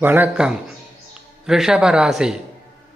வணக்கம். ரிஷபராசி.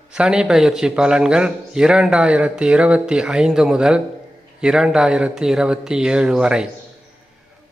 சனி பயிற்சி பலன்கள் இரண்டாயிரத்தி இருபத்தி ஐந்து முதல் இரண்டாயிரத்தி இருபத்தி ஏழு வரை.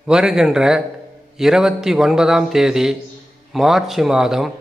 வருகின்ற இருபத்தி ஒன்பதாம் தேதி மார்ச் மாதம்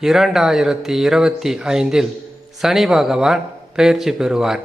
இரண்டாயிரத்தி இருபத்தி ஐந்தில் சனி பகவான் பயிற்சி பெறுவார்.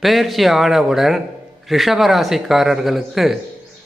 பயிற்சி ஆனவுடன் ரிஷபராசிக்காரர்களுக்கு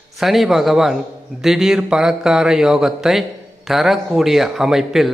சனி பகவான் திடீர் பணக்கார யோகத்தை தரக்கூடிய அமைப்பில்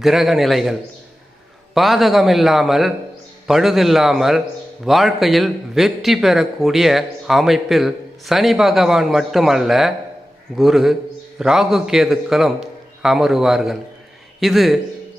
கிரக நிலைகள். பாதகமில்லாமல் பழுதில்லாமல் வாழ்க்கையில் வெற்றி பெறக்கூடிய அமைப்பில் சனி பகவான் மட்டுமல்ல குரு ராகு கேதுக்களும் அமருவார்கள். இது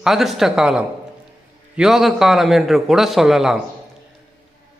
அதிர்ஷ்ட காலம். யோக காலம் என்று கூட சொல்லலாம்.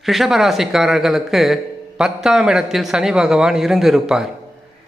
ரிஷபராசிக்காரர்களுக்கு பத்தாம் இடத்தில் சனி பகவான் இருந்திருப்பார்.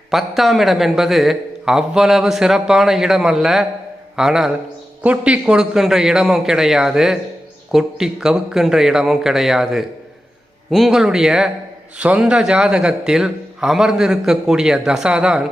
பத்தாம் இடம் என்பது அவ்வளவு சிறப்பான இடம் அல்ல ஆனால் கொட்டி கொடுக்கின்ற இடமும் கிடையாது கொட்டி கவுக்கின்ற இடமும் கிடையாது. உங்களுடைய சொந்த ஜாதகத்தில் அமர்ந்திருக்கக்கூடிய தசாதான்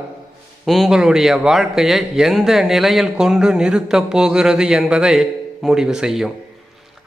உங்களுடைய வாழ்க்கையை எந்த நிலையில் கொண்டு நிறுத்தப் போகிறது என்பதை முடிவு செய்யும்.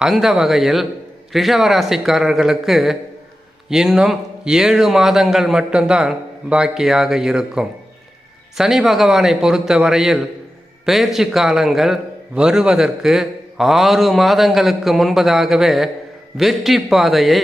அந்த வகையில் ரிஷவராசிக்காரர்களுக்கு இன்னும் ஏழு மாதங்கள் மட்டும்தான் பாக்கியாக இருக்கும். சனி பகவானை பொறுத்தவரையில் பயிற்சி காலங்கள் வருவதற்கு ஆறு மாதங்களுக்கு முன்பதாகவே வெற்றி பாதையை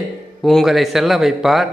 உங்களை செல்ல வைப்பார்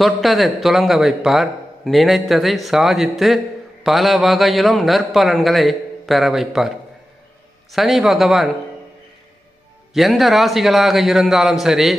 தொட்டதை துலங்க வைப்பார் நினைத்ததை சாதித்து பல வகையிலும் நற்பலன்களை பெற வைப்பார். சனி பகவான் எந்த ராசிகளாக இருந்தாலும் சரி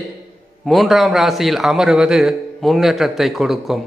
மூன்றாம் ராசியில் அமருவது முன்னேற்றத்தை கொடுக்கும்.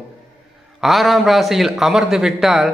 ஆறாம் ராசியில் அமர்ந்துவிட்டால்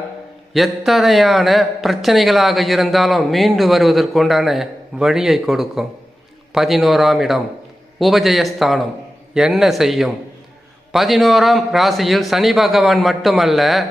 எத்தனையான பிரச்சனைகளாக இருந்தாலும் மீண்டு வருவதற்குண்டான வழியை கொடுக்கும். பதினோராம் இடம் உபஜயஸ்தானம். என்ன செய்யும்? பதினோராம் ராசியில் சனி பகவான் மட்டுமல்ல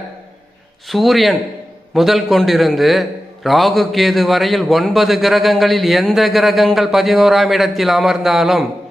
சூரியன் முதல் கொண்டிருந்து ராகு கேது வரையில் ஒன்பது கிரகங்களில் எந்த கிரகங்கள் பதினோராம் இடத்தில் அமர்ந்தாலும்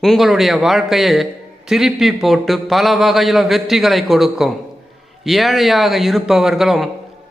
உங்களுடைய வாழ்க்கையை திருப்பி போட்டு பல வகையிலும் வெற்றிகளை கொடுக்கும். ஏழையாக இருப்பவர்களும்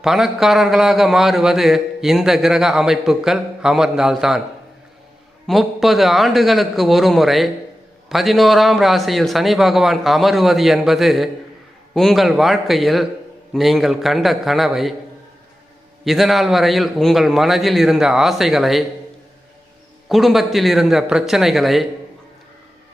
பணக்காரர்களாக மாறுவது இந்த கிரக அமைப்புகள் அமர்ந்தால்தான். முப்பது ஆண்டுகளுக்கு ஒரு முறை பதினோராம் ராசியில் சனி பகவான் அமருவது என்பது உங்கள் வாழ்க்கையில் நீங்கள் கண்ட கனவை. இதனால் வரையில் உங்கள் மனதில் இருந்த ஆசைகளை குடும்பத்தில் இருந்த பிரச்சனைகளை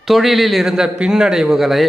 தொழிலில் இருந்த பின்னடைவுகளை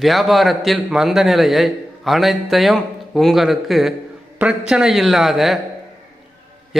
வியாபாரத்தில் மந்த நிலையை அனைத்தையும் உங்களுக்கு பிரச்சனை இல்லாத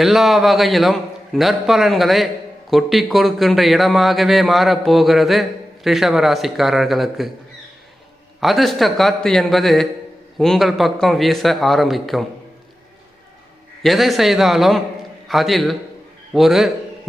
எல்லா வகையிலும் நற்பலன்களை கொட்டி கொடுக்கின்ற இடமாகவே மாறப்போகிறது ரிஷபராசிக்காரர்களுக்கு. அதிர்ஷ்ட காத்து என்பது உங்கள் பக்கம் வீச ஆரம்பிக்கும். எதை செய்தாலும் அதில் ஒரு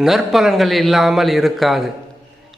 நற்பலன்கள் இல்லாமல் இருக்காது.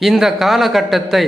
இந்த காலகட்டத்தை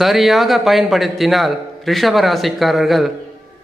சரியாக பயன்படுத்தினால் ரிஷபராசிக்காரர்கள்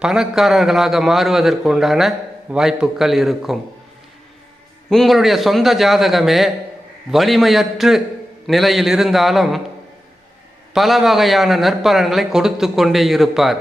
பணக்காரர்களாக மாறுவதற்குண்டான வாய்ப்புகள் இருக்கும். உங்களுடைய சொந்த ஜாதகமே வலிமையற்று நிலையில் இருந்தாலும் பல வகையான நற்பலன்களை கொடுத்து கொண்டே இருப்பார்.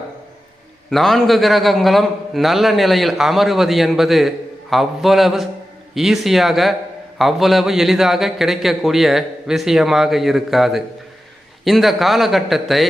நான்கு கிரகங்களும் நல்ல நிலையில் அமருவது என்பது அவ்வளவு ஈஸியாக அவ்வளவு எளிதாக கிடைக்கக்கூடிய விஷயமாக இருக்காது. இந்த காலகட்டத்தை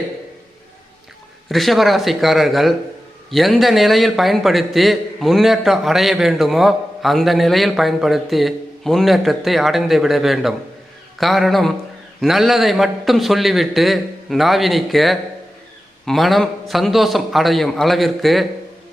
ரிஷபராசிக்காரர்கள் எந்த நிலையில் பயன்படுத்தி முன்னேற்றம் அடைய வேண்டுமோ அந்த நிலையில் பயன்படுத்தி முன்னேற்றத்தை அடைந்து விட வேண்டும். காரணம் நல்லதை மட்டும் சொல்லிவிட்டு நாவினிக்க மனம் சந்தோஷம் அடையும் அளவிற்கு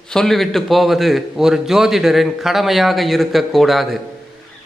சொல்லிவிட்டு போவது ஒரு ஜோதிடரின் கடமையாக இருக்கக்கூடாது.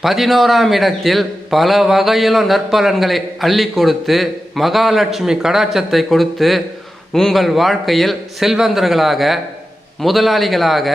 பதினோராம் இடத்தில் பல வகையிலும் நற்பலன்களை அள்ளி கொடுத்து மகாலட்சுமி கடாட்சத்தை கொடுத்து உங்கள் வாழ்க்கையில் செல்வந்தர்களாக முதலாளிகளாக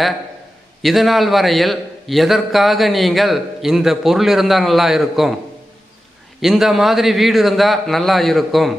இதனால் வரையில் எதற்காக நீங்கள் இந்த பொருள் இருந்தால் நல்லா இருக்கும்? இந்த மாதிரி வீடு இருந்தால் நல்லா இருக்கும்.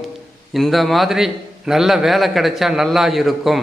இந்த மாதிரி நல்ல வேலை கிடைச்சா நல்லா இருக்கும்.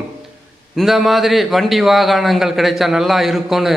இந்த மாதிரி வண்டி வாகனங்கள் கிடைச்சா நல்லா இருக்கும்னு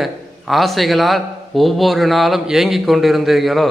ஆசைகளால் ஒவ்வொரு நாளும் ஏங்கிக் கொண்டிருந்தீர்களோ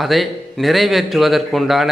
அதை நிறைவேற்றுவதற்குண்டான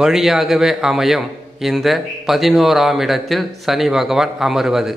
வழியாகவே அமையும் இந்த பதினோராம் இடத்தில் சனி பகவான் அமருவது.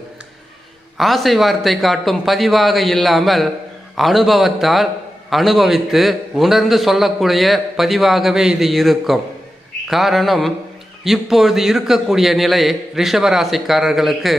ஆசை வார்த்தை காட்டும் பதிவாக இல்லாமல் அனுபவத்தால் அனுபவித்து உணர்ந்து சொல்லக்கூடிய பதிவாகவே இது இருக்கும். காரணம் இப்பொழுது இருக்கக்கூடிய நிலை ரிஷபராசிக்காரர்களுக்கு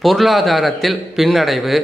பொருளாதாரத்தில் பின்னடைவு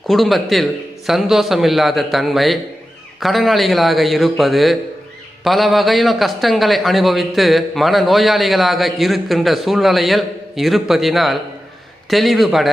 குடும்பத்தில் சந்தோஷமில்லாத தன்மை கடனாளிகளாக இருப்பது பல வகையிலும் கஷ்டங்களை அனுபவித்து மன நோயாளிகளாக இருக்கின்ற சூழ்நிலையில் இருப்பதினால் தெளிவுபட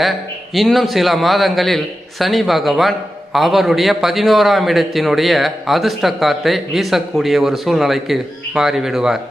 இன்னும் சில மாதங்களில் சனி பகவான் அவருடைய பதினோராம் இடத்தினுடைய அதிர்ஷ்ட காற்றை வீசக்கூடிய ஒரு சூழ்நிலைக்கு மாறிவிடுவார்.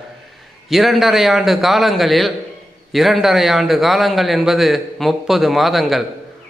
இரண்டரை ஆண்டு காலங்களில் இரண்டரை ஆண்டு காலங்கள் என்பது முப்பது மாதங்கள்.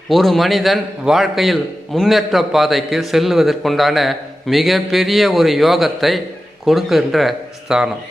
ஒரு மனிதன் வாழ்க்கையில் முன்னேற்ற பாதைக்கு செல்லுவதற்குண்டான மிகப்பெரிய ஒரு யோகத்தை கொடுக்கின்ற ஸ்தானம்.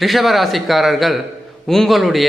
ரிஷபராசிக்காரர்கள் உங்களுடைய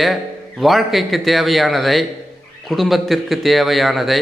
வாழ்க்கைக்கு தேவையானதை குடும்பத்திற்கு தேவையானதை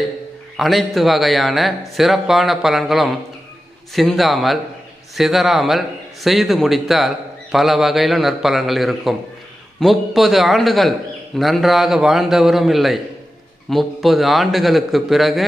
அனைத்து வகையான சிறப்பான பலன்களும் சிந்தாமல் சிதறாமல் செய்து முடித்தால் பல வகையிலும் நற்பலன்கள் இருக்கும். முப்பது ஆண்டுகள் நன்றாக வாழ்ந்தவரும் இல்லை. முப்பது ஆண்டுகளுக்கு பிறகு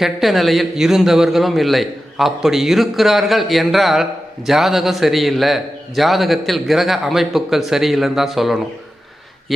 கெட்ட நிலையில் இருந்தவர்களும் இல்லை. அப்படி இருக்கிறார்கள் என்றால் ஜாதகம் சரியில்லை. ஜாதகத்தில் கிரக அமைப்புகள் சரியில்லைன்னு தான் சொல்லணும்.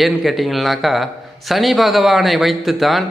ஏன்னு கேட்டிங்கன்னாக்கா சனி பகவானை வைத்துத்தான்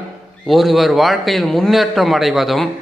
ஒருவர் வாழ்க்கையில் முன்னேற்றம் அடைவதும்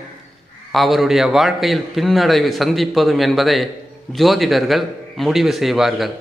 அவருடைய வாழ்க்கையில் பின்னடைவு சந்திப்பதும் என்பதை ஜோதிடர்கள் முடிவு செய்வார்கள்.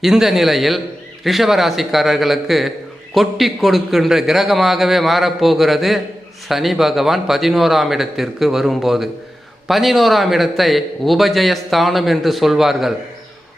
இந்த நிலையில் ரிஷபராசிக்காரர்களுக்கு கொட்டி கொடுக்கின்ற கிரகமாகவே மாறப்போகிறது சனி பகவான் பதினோராம் இடத்திற்கு வரும்போது. பதினோராம் இடத்தை உபஜயஸ்தானம் என்று சொல்வார்கள்.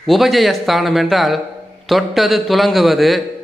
உபஜயஸ்தானம் என்றால் தொட்டது துலங்குவது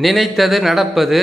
நினைத்தது நடப்பது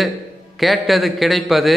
கேட்டது கிடைப்பது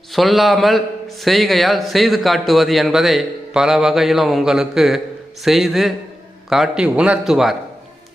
சொல்லாமல் செய்கையால் செய்து காட்டுவது என்பதை பல வகையிலும் உங்களுக்கு செய்து காட்டி உணர்த்துவார்.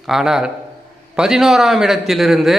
ஆனால் பதினோராம் இடத்திலிருந்து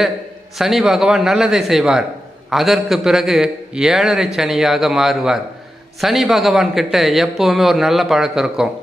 சனி பகவான் நல்லதை செய்வார். அதற்கு பிறகு ஏழரை சனியாக மாறுவார். சனி பகவான் கிட்ட எப்போவுமே ஒரு நல்ல பழக்கம் இருக்கும்.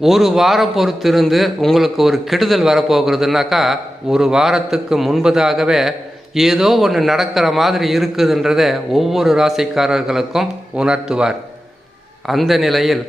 ஒரு வாரம் பொறுத்திருந்து உங்களுக்கு ஒரு கெடுதல் வரப்போகிறதுனாக்கா ஒரு வாரத்துக்கு முன்பதாகவே ஏதோ ஒன்று நடக்கிற மாதிரி இருக்குதுன்றத ஒவ்வொரு ராசிக்காரர்களுக்கும் உணர்த்துவார். அந்த நிலையில்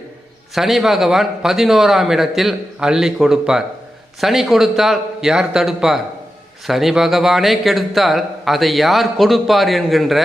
சனி பகவான் பதினோராம் இடத்தில் அள்ளி கொடுப்பார். சனி கொடுத்தால் யார் தடுப்பார்? சனி பகவானே கெடுத்தால் அதை யார் கொடுப்பார் என்கின்ற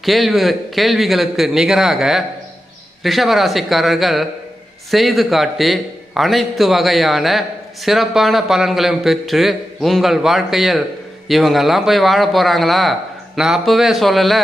கேள்வி கேள்விகளுக்கு நிகராக ரிஷபராசிக்காரர்கள் செய்து காட்டி அனைத்து வகையான சிறப்பான பலன்களையும் பெற்று உங்கள் வாழ்க்கையில் இவங்கெல்லாம் போய் வாழ போகிறாங்களா நான் அப்போவே சொல்லலை.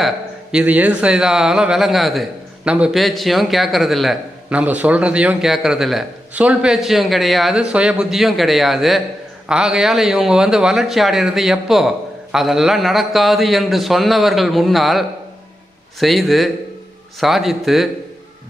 இது எது செய்தாலும் விளங்காது. நம்ம பேச்சையும் கேட்குறதில்ல நம்ம சொல்கிறதையும் கேட்கறதில்ல சொல் பேச்சையும் கிடையாது சுய புத்தியும் கிடையாது. ஆகையால் இவங்க வந்து வளர்ச்சி அடைகிறது எப்போ? அதெல்லாம் நடக்காது என்று சொன்னவர்கள் முன்னால் செய்து சாதித்து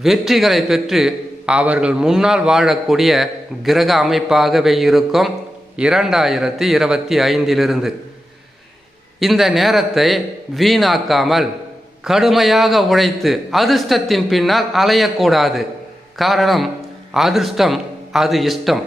வெற்றிகளை பெற்று அவர்கள் முன்னால் வாழக்கூடிய கிரக அமைப்பாகவே இருக்கும். இரண்டாயிரத்தி இருபத்தி ஐந்திலிருந்து. இந்த நேரத்தை வீணாக்காமல் கடுமையாக உழைத்து அதிர்ஷ்டத்தின் பின்னால் அலையக்கூடாது. காரணம் அதிர்ஷ்டம் அது இஷ்டம்.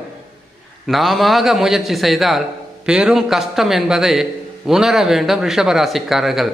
நாமாக முயற்சி செய்தால் பெரும் கஷ்டம் என்பதை உணர வேண்டும் ரிஷபராசிக்காரர்கள்.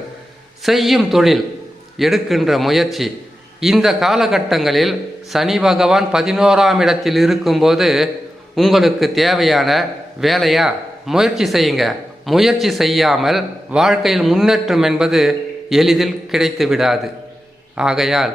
செய்யும் தொழில் எடுக்கின்ற முயற்சி. இந்த காலகட்டங்களில் சனி பகவான் பதினோராம் இடத்தில் இருக்கும்போது உங்களுக்கு தேவையான வேலையா? முயற்சி செய்யுங்க. முயற்சி செய்யாமல் வாழ்க்கையில் முன்னேற்றம் என்பது எளிதில் கிடைத்து விடாது. ஆகையால்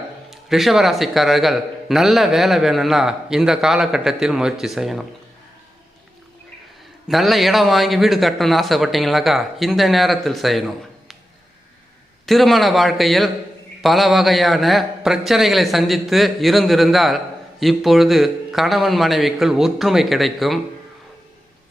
ரிஷபராசிக்காரர்கள் நல்ல வேலை வேணும்னா இந்த காலகட்டத்தில் முயற்சி செய்யணும். நல்ல இடம் வாங்கி வீடு கட்டணும்னு ஆசைப்பட்டீங்களாக்கா இந்த நேரத்தில் செய்யணும். திருமண வாழ்க்கையில் பல வகையான பிரச்சனைகளை சந்தித்து இருந்திருந்தால் இப்பொழுது கணவன் மனைவிக்குள் ஒற்றுமை கிடைக்கும்.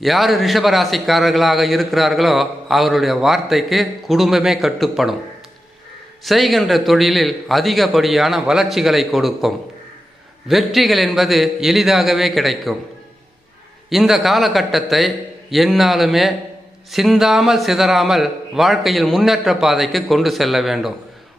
யார் ரிஷபராசிக்காரர்களாக இருக்கிறார்களோ அவருடைய வார்த்தைக்கு குடும்பமே கட்டுப்படும். செய்கின்ற தொழிலில் அதிகப்படியான வளர்ச்சிகளை கொடுக்கும். வெற்றிகள் என்பது எளிதாகவே கிடைக்கும். இந்த காலகட்டத்தை என்னாலுமே சிந்தாமல் சிதறாமல் வாழ்க்கையில் முன்னேற்ற பாதைக்கு கொண்டு செல்ல வேண்டும்.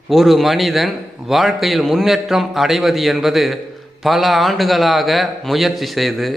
ஒரு மனிதன் வாழ்க்கையில் முன்னேற்றம் அடைவது என்பது பல ஆண்டுகளாக முயற்சி செய்து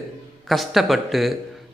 கஷ்டப்பட்டு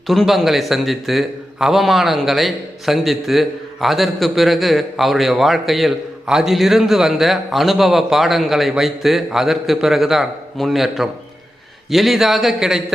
துன்பங்களை சந்தித்து அவமானங்களை சந்தித்து அதற்கு பிறகு அவருடைய வாழ்க்கையில் அதிலிருந்து வந்த அனுபவ பாடங்களை வைத்து அதற்கு பிறகுதான் முன்னேற்றம். எளிதாக கிடைத்த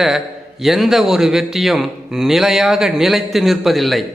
எந்த ஒரு வெற்றியும் நிலையாக நிலைத்து நிற்பதில்லை.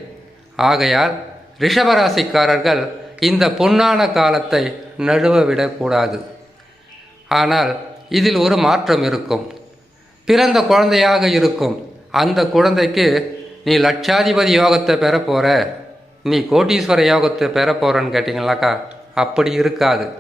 ஆகையால் ரிஷபராசிக்காரர்கள் இந்த பொன்னான காலத்தை நழுவ விடக்கூடாது ஆனால் இதில் ஒரு மாற்றம் இருக்கும். பிறந்த குழந்தையாக இருக்கும். அந்த குழந்தைக்கு நீ லட்சாதிபதி யோகத்தை பெற. போகிற நீ கோட்டீஸ்வர யோகத்தை பெற போகிறன்னு கேட்டிங்களாக்கா அப்படி இருக்காது.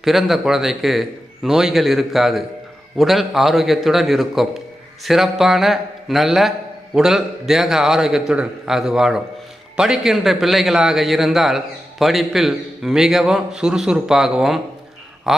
பிறந்த குழந்தைக்கு நோய்கள் இருக்காது. உடல் ஆரோக்கியத்துடன் இருக்கும். சிறப்பான நல்ல உடல் தேக ஆரோக்கியத்துடன் அது வாழும். படிக்கின்ற பிள்ளைகளாக இருந்தால் படிப்பில் மிகவும் சுறுசுறுப்பாகவும்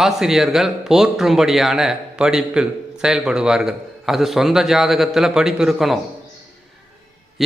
ஆசிரியர்கள் போற்றும்படியான படிப்பில் செயல்படுவார்கள். அது சொந்த ஜாதகத்தில் படிப்பு இருக்கணும்.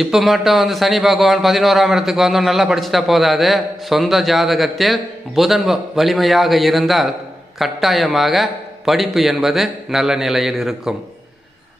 இப்போ மட்டும் வந்து சனி பகவான் பதினோராம் இடத்துக்கு வந்தோம் நல்லா படிச்சுட்டா போதாது. சொந்த ஜாதகத்தில் புதன் வலிமையாக இருந்தால் கட்டாயமாக படிப்பு என்பது நல்ல நிலையில் இருக்கும்.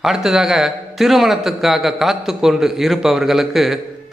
அடுத்ததாக திருமணத்துக்காக காத்து கொண்டு இருப்பவர்களுக்கு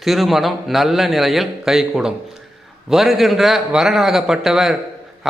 திருமணம் நல்ல நிலையில் கைகூடும். வருகின்ற வரனாகப்பட்டவர்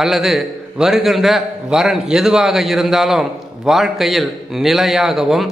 அல்லது வருகின்ற வரன் எதுவாக இருந்தாலும் வாழ்க்கையில் நிலையாகவும்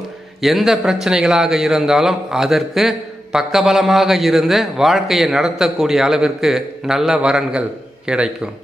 எந்த பிரச்சனைகளாக இருந்தாலும் அதற்கு பக்கபலமாக இருந்து வாழ்க்கையை நடத்தக்கூடிய அளவிற்கு நல்ல வரன்கள் கிடைக்கும்.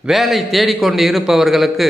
வேலை தேடிக்கொண்டு இருப்பவர்களுக்கு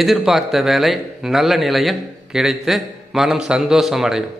எதிர்பார்த்த வேலை நல்ல நிலையில் கிடைத்து மனம் சந்தோஷமடையும்.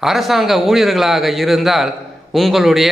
அரசாங்க ஊழியர்களாக இருந்தால் உங்களுடைய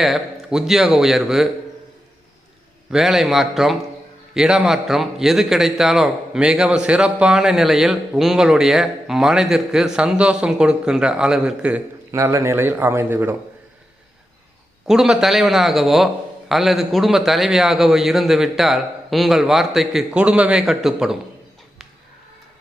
உத்தியோக உயர்வு வேலை மாற்றம் இடமாற்றம் எது கிடைத்தாலும் மிகவும் சிறப்பான நிலையில் உங்களுடைய மனதிற்கு சந்தோஷம் கொடுக்கின்ற அளவிற்கு நல்ல நிலையில் அமைந்துவிடும். குடும்ப தலைவனாகவோ அல்லது குடும்ப தலைவியாகவோ இருந்து விட்டால் உங்கள் வார்த்தைக்கு குடும்பமே கட்டுப்படும்.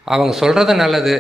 அவங்க சொல்கிறது நல்லது.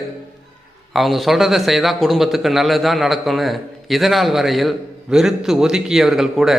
அவங்க சொல்கிறத செய்தால் குடும்பத்துக்கு நல்லது தான் நடக்கும்னு இதனால் வரையில் வெறுத்து ஒதுக்கியவர்கள் கூட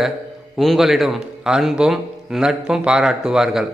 உங்களிடம் அன்பும் நட்பும் பாராட்டுவார்கள்.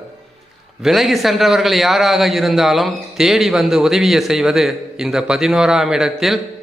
விலகி சென்றவர்கள் யாராக இருந்தாலும் தேடி வந்து உதவியை செய்வது இந்த பதினோராம் இடத்தில்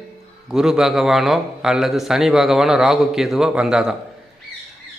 குரு பகவானோ அல்லது சனி பகவானோ ராகு கேதுவோ வந்தாதான்.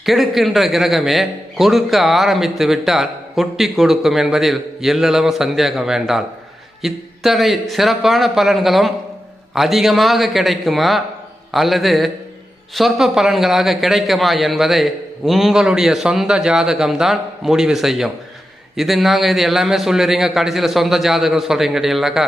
கெடுக்கின்ற கிரகமே கொடுக்க ஆரம்பித்து விட்டால் கொட்டி கொடுக்கும் என்பதில் எல்லளவும் சந்தேகம் வேண்டாம். இத்தனை சிறப்பான பலன்களும் அதிகமாக கிடைக்குமா? அல்லது சொற்ப பலன்களாக கிடைக்குமா என்பதை உங்களுடைய சொந்த ஜாதகம்தான் முடிவு செய்யும். இது நாங்கள் இது எல்லாமே சொல்லுறீங்க கடைசியில் சொந்த ஜாதகம் சொல்கிறீங்க இல்லைக்கா?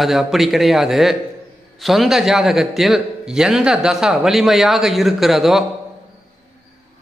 அது அப்படி கிடையாது. சொந்த ஜாதகத்தில் எந்த தசா வலிமையாக இருக்கிறதோ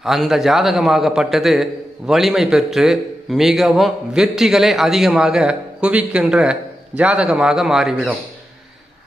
அந்த ஜாதகமாகப்பட்டது வலிமை பெற்று மிகவும் வெற்றிகளை அதிகமாக குவிக்கின்ற ஜாதகமாக மாறிவிடும்.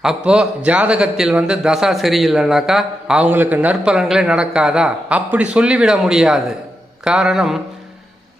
அப்போது ஜாதகத்தில் வந்து தசா சரியில்லைனாக்கா அவங்களுக்கு நற்பலன்களே நடக்காதா? அப்படி சொல்லிவிட முடியாது. காரணம்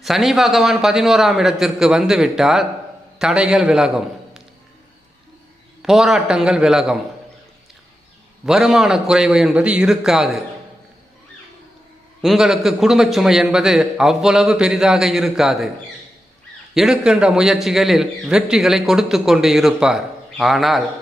சனி பகவான் பதினோராம் இடத்திற்கு வந்துவிட்டால் தடைகள் விலகும். போராட்டங்கள் விலகும். வருமான குறைவு என்பது இருக்காது. உங்களுக்கு குடும்ப சுமை என்பது அவ்வளவு பெரிதாக இருக்காது. எடுக்கின்ற முயற்சிகளில் வெற்றிகளை கொடுத்து கொண்டு இருப்பார். ஆனால்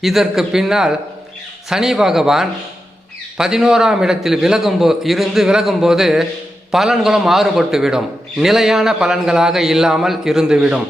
இதற்கு பின்னால் சனி பகவான் பதினோராம் இடத்தில் விலகும்போ இருந்து விலகும்போது பலன்களும் மாறுபட்டுவிடும். நிலையான பலன்களாக இல்லாமல் இருந்துவிடும்.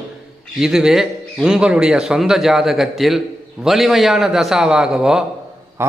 இதுவே உங்களுடைய சொந்த ஜாதகத்தில் வலிமையான தசாவாகவோ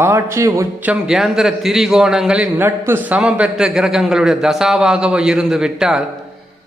ஆட்சி உச்சம் கேந்திர திரிகோணங்களின் நட்பு சமம் பெற்ற கிரகங்களுடைய தசாவாகவோ இருந்துவிட்டால்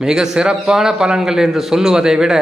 மிக சிறப்பான பலன்கள் என்று சொல்லுவதை விட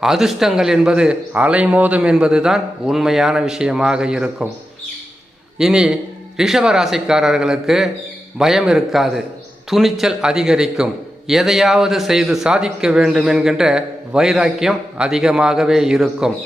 அதிர்ஷ்டங்கள் என்பது அலைமோதும் என்பதுதான் உண்மையான விஷயமாக இருக்கும். இனி ரிஷபராசிக்காரர்களுக்கு பயம் இருக்காது. துணிச்சல் அதிகரிக்கும். எதையாவது செய்து சாதிக்க வேண்டும் என்கின்ற வைராக்கியம் அதிகமாகவே இருக்கும்.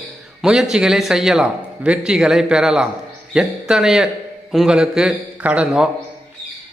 முயற்சிகளை செய்யலாம். வெற்றிகளை பெறலாம். எத்தனைய உங்களுக்கு கடனோ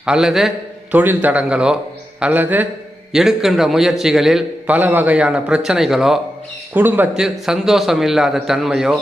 அல்லது தொழில் தடங்களோ அல்லது எடுக்கின்ற முயற்சிகளில் பல வகையான பிரச்சனைகளோ குடும்பத்தில் சந்தோஷம் இல்லாத தன்மையோ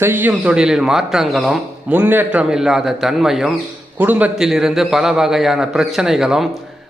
செய்யும் தொழிலில் மாற்றங்களும் முன்னேற்றம் இல்லாத தன்மையும் குடும்பத்திலிருந்து பல வகையான பிரச்சனைகளும்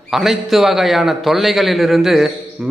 அனைத்து வகையான தொல்லைகளிலிருந்து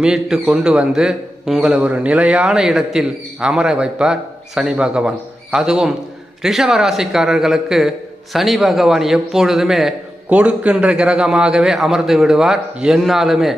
மீட்டு கொண்டு வந்து உங்களை ஒரு நிலையான இடத்தில் அமர வைப்பார் சனி பகவான். அதுவும் ரிஷபராசிக்காரர்களுக்கு சனி பகவான் எப்பொழுதுமே கொடுக்கின்ற கிரகமாகவே அமர்ந்து விடுவார். என்னாலுமே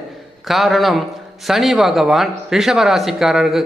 காரணம் சனி பகவான் ரிஷப ராசிக்காரர்கள்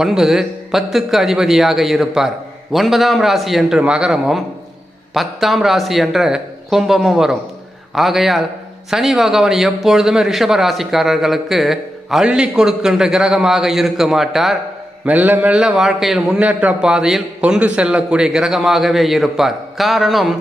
ஒன்பது பத்துக்கு அதிபதியாக இருப்பார். ஒன்பதாம் ராசி என்று மகரமும் பத்தாம் ராசி என்ற கும்பமும் வரும். ஆகையால் சனி பகவான் எப்பொழுதுமே ரிஷப ராசிக்காரர்களுக்கு அள்ளி கொடுக்கின்ற கிரகமாக இருக்க மாட்டார். மெல்ல மெல்ல வாழ்க்கையில் முன்னேற்ற பாதையில் கொண்டு செல்லக்கூடிய கிரகமாகவே இருப்பார். காரணம்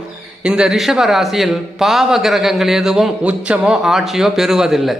இந்த ரிஷப ராசியில் பாவ கிரகங்கள் எதுவும் உச்சமோ ஆட்சியோ பெறுவதில்லை.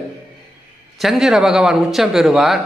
சந்திர பகவான் உச்சம் பெறுவார்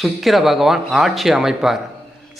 சுக்கிர பகவான் ஆட்சி அமைப்பார்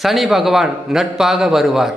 சனி பகவான் நட்பாக வருவார்.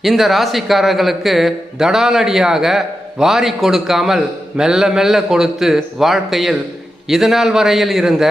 இந்த ராசிக்காரர்களுக்கு தடாலடியாக வாரி கொடுக்காமல் மெல்ல மெல்ல கொடுத்து வாழ்க்கையில் இதுநாள் வரையில் இருந்த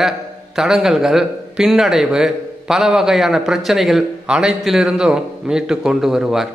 தடங்கல்கள் பின்னடைவு பல வகையான பிரச்சனைகள் அனைத்திலிருந்தும் மீட்டு கொண்டு வருவார்.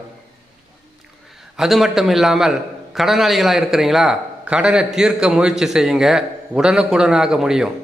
அது மட்டும் இல்லாமல் கடனாளிகளாக இருக்கிறீங்களா? கடனை தீர்க்க முயற்சி செய்யுங்க உடனுக்குடனாக முடியும்.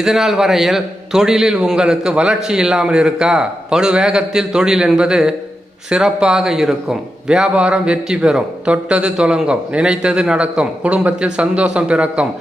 இதனால் வரையில் தொழிலில் உங்களுக்கு வளர்ச்சி இல்லாமல் இருக்கா? படுவேகத்தில் தொழில் என்பது சிறப்பாக இருக்கும். வியாபாரம் வெற்றி பெறும். தொட்டது தொடங்கும் நினைத்தது நடக்கும். குடும்பத்தில் சந்தோஷம் பிறக்கும்.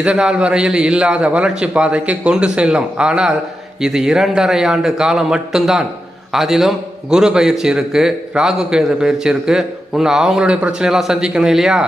இதனால் வரையில் இல்லாத வளர்ச்சி பாதைக்கு கொண்டு செல்லும். ஆனால் இது இரண்டரை ஆண்டு காலம் மட்டும்தான். அதிலும் குரு பயிற்சி இருக்குது ராகு கேது பயிற்சி இருக்குது இன்னும் அவங்களுடைய பிரச்சனையெல்லாம் சந்திக்கணும் இல்லையா?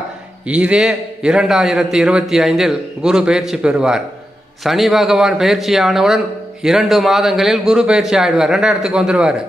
இதே இரண்டாயிரத்தி இருபத்தி ஐந்தில் குரு பயிற்சி பெறுவார். சனி பகவான் பயிற்சி ஆனவுடன் இரண்டு மாதங்களில் குரு பயிற்சி ஆயிடுவார். ரெண்டாயிரத்துக்கு வந்துடுவார்.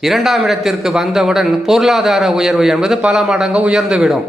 இரண்டாம் இடத்திற்கு வந்தவுடன் பொருளாதார உயர்வு என்பது பல மடங்கு உயர்ந்துவிடும்.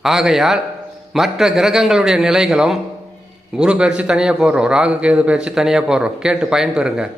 ஆகையால் மற்ற கிரகங்களுடைய நிலைகளும் குரு பயிற்சி தனியாக போடுறோம். ராகு கேது பயிற்சி தனியாக போடுறோம். கேட்டு பயன்பெறுங்க.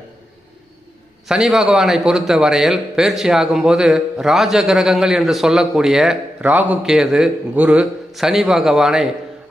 சனி பகவானை பொறுத்த வரையில் பயிற்சி ஆகும்போது ராஜ கிரகங்கள் என்று சொல்லக்கூடிய ராகு கேது குரு சனி பகவானை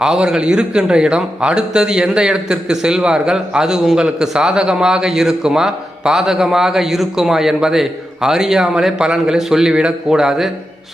அவர்கள் இருக்கின்ற இடம் அடுத்தது எந்த இடத்திற்கு செல்வார்கள் அது உங்களுக்கு சாதகமாக இருக்குமா பாதகமாக இருக்குமா என்பதை அறியாமலே பலன்களை சொல்லிவிடக்கூடாது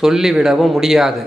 சொல்லிவிடவும் முடியாது.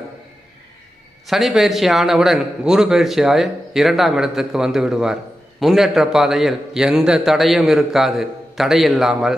சனி பயிற்சி ஆனவுடன் குரு பயிற்சியாய் இரண்டாம் இடத்துக்கு வந்து விடுவார். முன்னேற்ற பாதையில் எந்த தடையும் இருக்காது. தடையில்லாமல்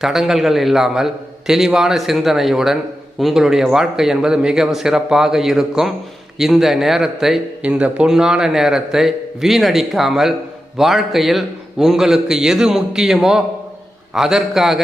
தடங்கல்கள் இல்லாமல் தெளிவான சிந்தனையுடன் உங்களுடைய வாழ்க்கை என்பது மிகவும் சிறப்பாக இருக்கும். இந்த நேரத்தை இந்த பொன்னான நேரத்தை வீணடிக்காமல் வாழ்க்கையில் உங்களுக்கு எது முக்கியமோ அதற்காக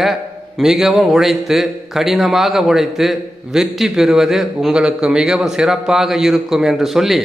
மிகவும் உழைத்து கடினமாக உழைத்து வெற்றி பெறுவது உங்களுக்கு மிகவும் சிறப்பாக இருக்கும் என்று சொல்லி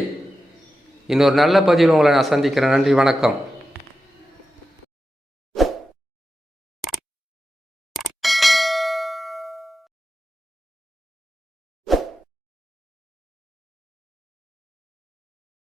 இன்னொரு நல்ல பதிவில் உங்களை நான் சந்திக்கிறேன். நன்றி வணக்கம்.